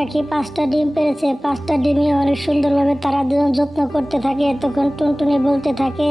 পাখি পাঁচটা ডিম পেরেছে? পাঁচটা ডিমই অনেক সুন্দরভাবে তারা দুজন যত্ন করতে থাকে তখন টুনটুনি বলতে থাকে।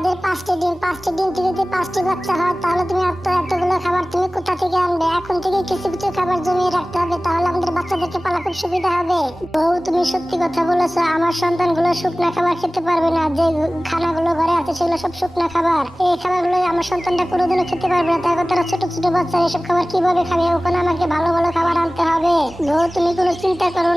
আমাদের পাঁচটি ডিম পাঁচটি ডিম থেকে যদি পাঁচটি বাচ্চা হয়, তাহলে তুমি এত, এতগুলো খাবার তুমি কোথা থেকে আনবে? এখন থেকে কিছু কিছু খাবার জমিয়ে রাখতে হবে, তাহলে আমাদের বাচ্চাদেরকে পালা খুব সুবিধা হবে। বউ, তুমি সত্যি কথা বলেছ, আমার সন্তানগুলো শুকনা খাবার খেতে পারবে না, যে খানাগুলো ঘরে আছে সেগুলো সব শুকনা খাবার। এই খাবারগুলো আমার সন্তানটা কোনোদিনও খেতে পারবে না তারপর তারা ছোট ছোট বাচ্চা এসব খাবার কীভাবে খাবে? ওখানে আমাকে ভালো ভালো খাবার আনতে হবে। বউ, তুমি কোনো চিন্তা করো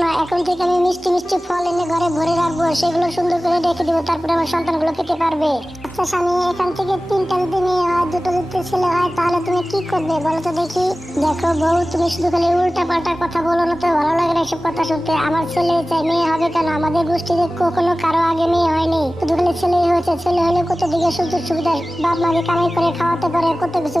না, এখন থেকে আমি মিষ্টি মিষ্টি ফল এনে ঘরে ভরে রাখব, সেগুলো সুন্দর করে রেখে দেবো, তারপরে আমার সন্তানগুলো খেতে পারবে। আচ্ছা স্বামী, এখান থেকে তিনটা যদি মেয়ে হয়, দুটো যদি ছেলে হয়, তাহলে তুমি কি করবে বলো তো দেখি। দেখো বউ, তুমি শুধু খালি উল্টা পাল্টা কথা বলো না তো, ভালো লাগে না এসব কথা শুনতে। আমার ছেলে চাই, মেয়ে হবে কেন? আমাদের গোষ্ঠীতে কখনো কারও আগে মেয়ে হয়নি। শুধু খালি ছেলেই হয়েছে, ছেলে হলে কত দিকে সুযোগ সুবিধা বাপ মাকে কামাই করে খাওয়াতে পারে, কত কিছু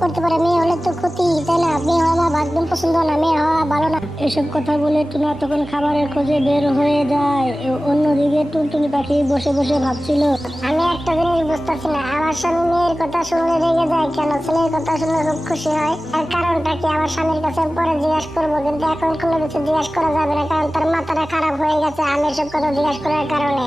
করতে পারে। মেয়ে হলে তো ক্ষতি, তাই না? মেয়ে হওয়া আমার একদম পছন্দ না, মেয়ে হওয়া ভালো না। এসব কথা বলে টুনা তখন খাবারের খোঁজে বের হয়ে যায়। অন্যদিকে টুনটুনি পাখি বসে বসে ভাবছিল আমি একটা জিনিস বুঝতেছি না আমার স্বামী মেয়ের কথা শুনলে রেগে যায় কেন? ছেলের কথা শুনলে খুব খুশি হয়। আর কারণটা কি? আমার স্বামীর কাছে পরে জিজ্ঞাসা করব কিন্তু এখন কোনো কিছু জিজ্ঞাসা করা যাবে না কারণ তার মাথাটা খারাপ হয়ে গেছে আমি সব কথা জিজ্ঞাসা করার কারণে।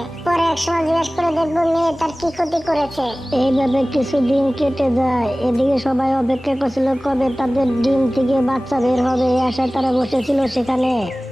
পরে এক সময় জিজ্ঞাসা করে দেখব মেয়ে তার কি ক্ষতি করেছে। এইভাবে কিছুদিন কেটে যায়। এদিকে সবাই অপেক্ষা করছিল কবে তাদের ডিম থেকে বাচ্চা বের হবে আশায় তারা বসেছিল। সেখানে।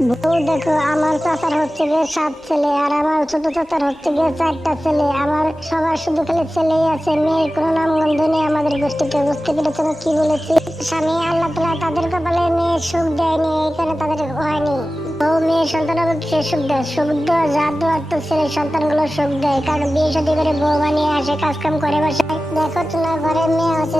বউ দেখো, আমার চাচার হচ্ছে গিয়ে সাত ছেলে আর আমার ছোট চাচার হচ্ছে গিয়ে চারটা ছেলে। আমার সবার শুধু খালি ছেলেই আছে, মেয়ের কোনো নামগন্ধ নেই আমাদের গোষ্ঠীতে, বুঝতে পেরেছ কি বলেছি? স্বামী আল্লাহ তালা তাদের কপালে মেয়ের সুখ দেয়নি কারণে তাদের হয়নি। বউ মেয়ের সন্তান সে সুখ দেয়? সুখ দেওয়া, যা দেওয়ার তো ছেলে সন্তানগুলো সুখ দেয়। কারণ বিয়ে শাদী করে বউ বানিয়ে আসে কাজ কাম করে বাসায় দেখো তোমার ঘরের মেয়ে আছে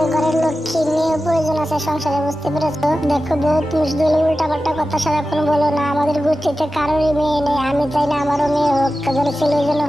ঘরের লক্ষ্মী মেয়ে প্রয়োজন আছে সংসারে বুঝতে পেরেছ? দেখো বউ তুমি শুধু উল্টা পাল্টা কথা সারাক্ষণ বলো না। আমাদের গোষ্ঠীতে কারোরই মেয়ে নেই। আমি চাই না আমারও মেয়ে হোক।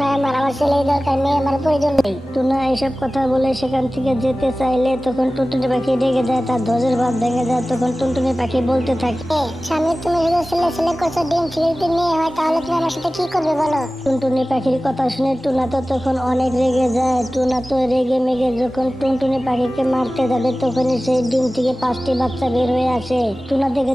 হয় আমার আমার ছেলেই দরকার মেয়ে আমার প্রয়োজন নেই। টুনা এসব কথা বলে সেখান থেকে যেতে চাইলে তখন টুনটুনি পাখি রেগে যায় তার ধ্বজের ভাত ভেঙে যায় তখন টুনটুনি পাখি বলতে থাকে। স্বামী তুমি শুধু ছেলে ছেলে করছ ডিম যদি মেয়ে হয় তাহলে তুমি আমার সাথে কি করবে বলো? টুনটুনি পাখির কথা শুনে টুনা তো তখন অনেক রেগে যায়। টুনা তো রেগে মেগে যখন টুনটুনি পাখিকে মারতে যাবে তখনই সেই ডিম থেকে পাঁচটি বাচ্চা বের হয়ে আসে। টুনা দেখে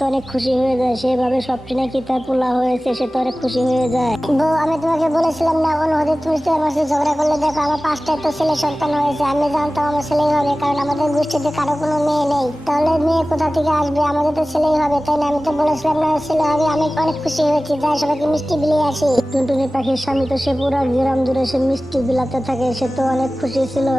তো অনেক খুশি হয়ে যায়। সেভাবে সবটি নাকি তার পোলা হয়েছে সে তো অনেক খুশি হয়ে যায়। বউ আমি তোমাকে বলেছিলাম না অনুরোধে তুমি যদি আমার সাথে ঝগড়া করলে দেখো আমার পাঁচটা তো ছেলে সন্তান হয়েছে আমি জানতাম আমার ছেলেই হবে কারণ আমাদের গোষ্ঠীতে কারও কোনো মেয়ে নেই। তাহলে মেয়ে কোথা থেকে আসবে? আমাদের তো ছেলেই হবে তাই না? আমি তো বলেছিলাম না ছেলে হবে আমি অনেক খুশি হয়েছি যাই সবাইকে মিষ্টি বিলিয়ে আসি। টুনটুনি পাখির স্বামী তো সে পুরো গ্রাম জুড়ে সে মিষ্টি বিলাতে থাকে সে তো অনেক খুশি ছিল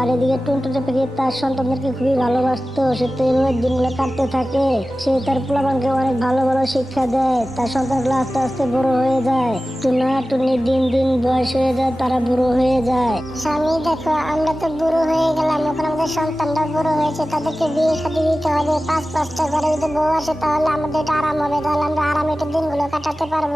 আর এদিকে টুনটুনি পাখি তার সন্তানদেরকে খুবই ভালোবাসতো, সে তো এইভাবে দিনগুলো কাটতে থাকে। সে তার পোলাপানকে অনেক ভালো ভালো শিক্ষা দেয়, তার সন্তানগুলো আস্তে আস্তে বড় হয়ে যায়। টুনা টুনি দিন দিন বয়স হয়ে যায়, তারা বুড়ো হয়ে যায়। স্বামী, দেখো, আমরা তো বুড়ো হয়ে গেলাম, এখন আমাদের সন্তানরা বুড়ো হয়েছে, তাদেরকে বিয়ে সাথে দিতে হবে, পাঁচ পাঁচটা ঘরে যদি বউ আসে, তাহলে আমাদের এটা আরাম হবে, তাহলে আমরা আরামে একটু দিনগুলো কাটাতে পারব।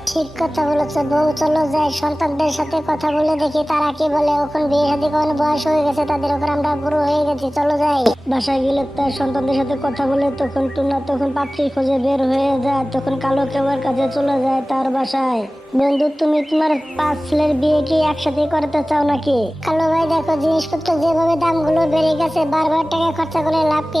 ঠিক কথা বলেছে, বউ চলো যায়, সন্তানদের সাথে কথা বলে দেখি, তারা কি বলে ওখান বিয়ে সাথে কোন বয়স হয়ে গেছে, তাদের ওখানে আমরা বুড়ো হয়ে গেছি চলো যাই। বাসায় গেলে তার সন্তানদের সাথে কথা বলে তখন টুনা তখন পাত্রী খোঁজে বের হয়ে যায় তখন কালো কেবার কাছে চলে যায় তার বাসায়। বন্ধু তুমি তোমার পাঁচ ছেলের বিয়ে কি একসাথে করতে চাও নাকি? কালো ভাই দেখো জিনিসপত্র যেভাবে দামগুলো বেড়ে গেছে বারবার টাকা খরচা করে লাভ কি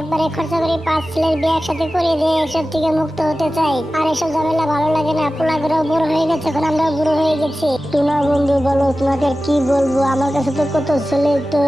একবারে খরচা করে পাঁচ ছেলের বিয়ে একসাথে করে দিয়ে এসব থেকে মুক্ত হতে চাই? আর এসব ঝামেলা ভালো লাগে না পোলাগুলো বুড়ো হয়ে গেছে এখন আমরা বুড়ো হয়ে গেছি। টুনা বন্ধু বলো তোমাকে কি বলব? আমার কাছে তো কত ছেলে তো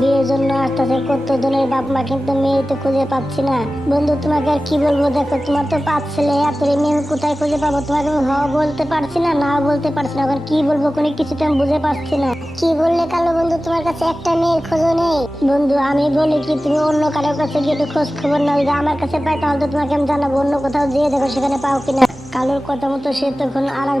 জন্য আসতেছে কত জনের বাপ মা কিন্তু মেয়ে তো খুঁজে পাচ্ছি না। বন্ধু, তোমাকে আর কি বলব? দেখো, তোমার তো পাঁচ ছেলে এত মেয়ে কোথায় খুঁজে পাবো? তোমাকে আমি হ বলতে পারছি না না বলতে পারছি না। এখন কি বলব? কোনো কিছুতে আমি বুঝে পাচ্ছি না। কি বললে কালো বন্ধু? তোমার কাছে একটা মেয়ের খোঁজও নেই। বন্ধু, আমি বলি কি, তুমি অন্য কারোর কাছে গিয়ে খোঁজ খবর নাও, যদি আমার কাছে পাই, তাহলে তো তোমাকে আমি জানাব, অন্য কোথাও যেয়ে দেখো সেখানে পাও কিনা। কালোর কথা মতো সে তখন আর এক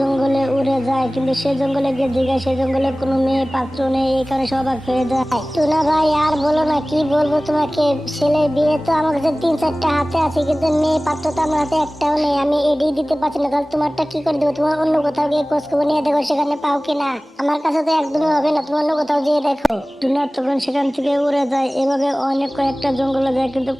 জঙ্গলে উড়ে যায়, কিন্তু সে জঙ্গলে গিয়ে জিজ্ঞাসা, সে জঙ্গলে কোনো মেয়ে পাত্র নেই, এই কারণে সে অবাক হয়ে যায়। টুনা ভাই, আর বলো না, কি বলব তোমাকে? ছেলের বিয়ে তো আমার কাছে তিন চারটা হাতে আছে, কিন্তু মেয়ে পাত্র তো আমার হাতে একটাও নেই, আমি এডিই দিতে পারছি না, তাহলে তোমারটা কি করে দেবো? তোমার অন্য কোথাও গিয়ে খোঁজ খবর নিয়ে দেখো, সেখানে পাও কিনা? আমার কাছে তো একদমই হবে না তুমি অন্য কোথাও গিয়ে দেখো। টুনা তখন সেখান থেকে উড়ে যায়, এভাবে অনেক কয়েকটা জঙ্গলে যায়, কিন্তু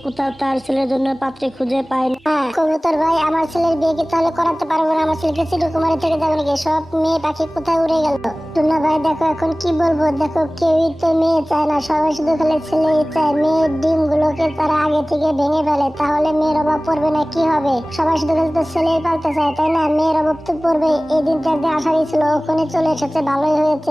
কোথাও তার ছেলের জন্য পাত্রে খুঁজে পায় না। কবুতর ভাই আমার ছেলের বিয়ে কি তাহলে করাতে পারব না আমার ছেলেকে চিরকুমারী থেকে যাবে নাকি? সব মেয়ে পাখি কোথায় উড়ে গেল? টুনা ভাই দেখো এখন কি বলব দেখো কেউই তো মেয়ে চায় না সবাই শুধু খালি ছেলেই চায়। মেয়ের ডিম গুলোকে তারা আগে থেকে ভেঙে ফেলে তাহলে মেয়ের অভাব পড়বে না কি হবে? সবাই শুধু খালি তো ছেলেই পালতে চায় তাই না? মেয়ের অভাব তো পড়বে এই দিন তো একদিন আসারই ছিল ওখানে চলে এসেছে ভালোই হয়েছে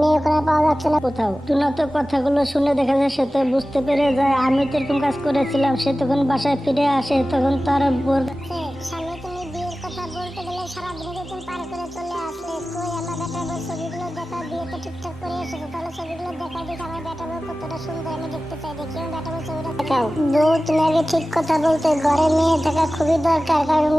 মেয়ে ওখানে পাওয়া যাচ্ছে না। কোথাও? টুনা তো কথাগুলো শুনে দেখা যায় সে তো বুঝতে পেরে যায় আমি তো এরকম কাজ করেছিলাম সে তখন বাসায় ফিরে আসে তখন তার সে, স্বামী তুমি বিয়ের কথা বলতে গেলে সারা দিনে পার করে চলে আসলে কই আমার বেটা বউ বিভিন্ন দেখা বিয়ে তো ঠিকঠাক করে এসেছে তাহলে ছবিগুলো দেখা দেখে আমার বেটা বউ কতটা সুন্দর, আমি দেখতে চাই, দেখি আমি বেটা বউ ছবিটা দেখাও। বউ, তুমি আগে ঠিক কথা বলতে, ঘরে মেয়ে থাকা খুবই দরকার, কারণ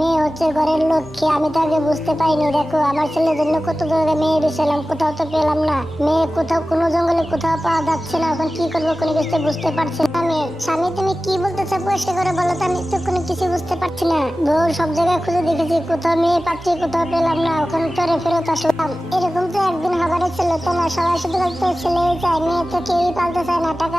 মেয়ে হচ্ছে ঘরের লক্ষ্মী, আমি তো আগে বুঝতে পাইনি দেখো, আমার ছেলের জন্য কত জায়গায় মেয়ে দিয়েছিলাম কোথাও তো পেলাম না। মেয়ে কোথাও, কোনো জঙ্গলে কোথাও পাওয়া যাচ্ছে না, এখন কি করব, কোনো কিছু বুঝতে পারছি না আমি। স্বামী, তুমি কি বলতে চাও পরিষ্কার করে বলো তো, আমি তো কোনো কিছু বুঝতে পারছি না। বউ, সব জায়গায় খুঁজে দেখেছি, কোথাও মেয়ে পাচ্ছি, কোথাও পেলাম না ওখানে ফেরত আসলাম। এরকম তো একদিন হবারই ছিল, তো না, সবাই শুধু তো ছেলেই চায়, মেয়ে তো কেউই পালতে চায় না। টাকা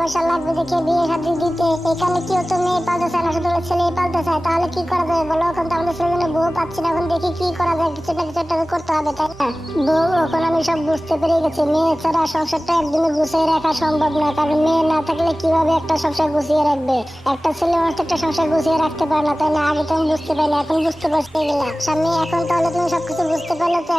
পয়সা লাগবে দেখে বিয়ে শাদি দিতে। এখানে কেউ তো মেয়ে পালতে চায় না, শুধু ছেলেই পালতে চায়। তাহলে কি করা যাবে বলো? এখন তো আমাদের ছেলে বউ পাচ্ছি না, এখন দেখি কি করা যায়। কিছু না কিছু একটা করতে হবে, তাই না? বউ, এখন আমি সব বুঝতে পেরে গেছি। মেয়ে ছাড়া সংসারটা একদিনে গুছিয়ে রাখা সম্ভব না। কারণ মেয়ে না থাকলে কীভাবে একটা সংসার গুছিয়ে রাখবে? একটা ছেলে মানুষ একটা সংসার গুছিয়ে রাখতে পারে না, তাই না? আগে তো আমি বুঝতে পারিনি, এখন বুঝতে পারছি গেলাম। স্বামী, এখন তাহলে তুমি সবকিছু বুঝতে পারলে তো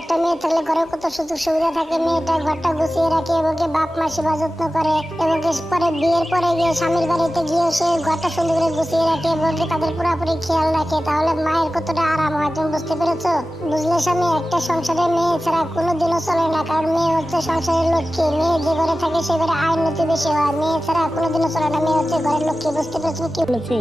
একটা মেয়ে থাকলে ঘরে কত সুযোগ সুবিধা থাকে। মেয়েটা ঘরটা গুছিয়ে রাখে। এবং কি বাপ মা সেবা যত্ন করে এবং কি পরে বিয়ের পরে গিয়ে স্বামীর বাড়িতে গিয়ে সে ঘরটা সুন্দর করে গুছিয়ে রাখে এবং কি তাদের পুরোপুরি খেয়াল রাখে, তাহলে মায়ের কতটা আরাম হয় তুমি বুঝতে পেরেছ? বুঝলে স্বামী, একটা সংসারে মেয়ে ছাড়া কোনোদিনও চলে না, কারণ মেয়ে হচ্ছে সংসারের লক্ষ্মী। মেয়ে যে ঘরে থাকে সে ঘরে আইনতি বেশি হয়, মেয়ে ছাড়া কোনোদিনও চলে না, মেয়ে হচ্ছে ঘরের লক্ষ্মী, বুঝতে পেরেছ কি? বলেছি,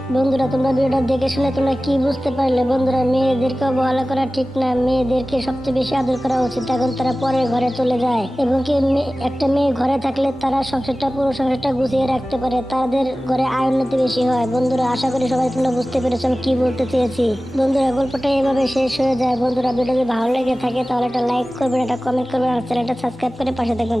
বন্ধুরা, তোমরা ভিডিওটা দেখে শুনে তোমরা কি বুঝতে পারলে? বন্ধুরা, মেয়েদেরকে অবহেলা করা ঠিক না, মেয়েদেরকে সবচেয়ে বেশি আদর করা উচিত, এখন তারা পরের ঘরে চলে যায়। এবং কি একটা মেয়ে ঘরে থাকলে তারা সংসারটা, পুরো সংসারটা গুছিয়ে রাখতে পারে। তাদের ঘরে আয় উন্নতি বেশি হয়। বন্ধুরা, আশা করি সবাই তোমরা বুঝতে পেরেছ আমি কি বলতে চেয়েছি। বন্ধুরা, গল্পটা এভাবে শেষ হয়ে যায়। বন্ধুরা যদি ভালো লেগে থাকে তাহলে একটা লাইক করবেন, একটা কমেন্ট করবেন, আর চ্যানেলটা সাবস্ক্রাইব করে পাশে থাকবেন।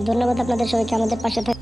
ধন্যবাদ আপনাদের সবাইকে। আমাদের পাশে থাক